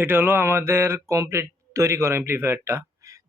এটা হলো আমাদের কমপ্লিট তৈরি করা এমপ্লিফায়ারটা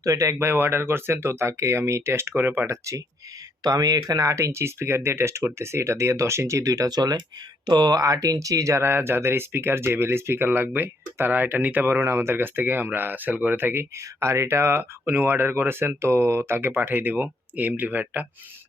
তো এটা এক ভাই অর্ডার করছেন, তো তাকে আমি টেস্ট করে পাঠাচ্ছি। তো আমি এখানে আট ইঞ্চি স্পিকার দিয়ে টেস্ট করতেছি। এটা দিয়ে দশ ইঞ্চি দুইটা চলে। তো আট ইঞ্চি যারা, যাদের স্পিকার যে জেবেল স্পিকার লাগবে, তারা এটা নিতে পারবেন আমাদের কাছ থেকে, আমরা সেল করে থাকি। আর এটা উনি অর্ডার করেছেন, তো তাকে পাঠিয়ে দেবো। এই এমপ্লিফায়ারটা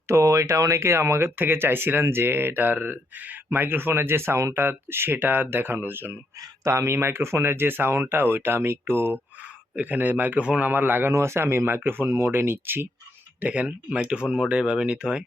তো এটা অনেকে আমাদের থেকে চাইছিলেন যে এটার মাইক্রোফোনের যে সাউন্ডটা সেটা দেখানোর জন্য। তো আমি মাইক্রোফোনের যে সাউন্ডটা ওইটা আমি একটু এখানে মাইক্রোফোন আমার লাগানো আছে, আমি মাইক্রোফোন মোডে নিচ্ছি। দেখেন মাইক্রোফোন মোডে এভাবে নিতে হয়।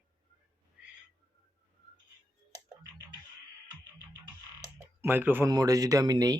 মাইক্রোফোন মোডে যদি আমি নেই,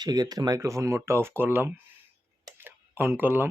সেক্ষেত্রে মাইক্রোফোন মোডটা অফ করলাম অন করলাম।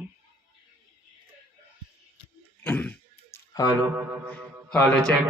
হ্যালো হ্যালো চেক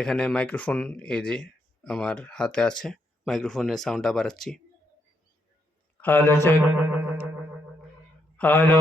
এখানে মাইক্রোফোন এই যে আমার হাতে আছে। মাইক্রোফোনের সাউন্ডটা বাড়াচ্ছি। Hello check hello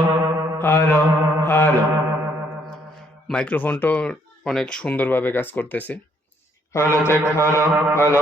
hello hello মাইক্রোফোনটা অনেক সুন্দরভাবে কাজ করতেছে। হ্যালো চেক হ্যালো হ্যালো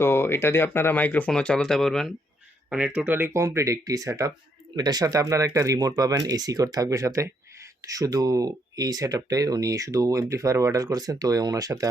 তো এটা দিয়ে আপনারা মাইক্রোফোনও চালাতে পারবেন। মানে টোটালি কমপ্লিট একটি সেট আপ এটার সাথে আপনারা একটা রিমোট পাবেন এসি কোড থাকবে সাথে। শুধু এই সেট আপটাই উনি শুধু এমপ্লিফায়ার অর্ডার করেছেন, তো ওনার সাথে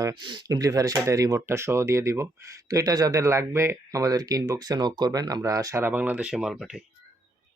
এমপ্লিফায়ারের সাথে রিমোটটা সহ দিয়ে দিব। তো এটা যাদের লাগবে, আমাদেরকে ইনবক্সে নক করবেন, আমরা সারা বাংলাদেশে মাল পাঠাই।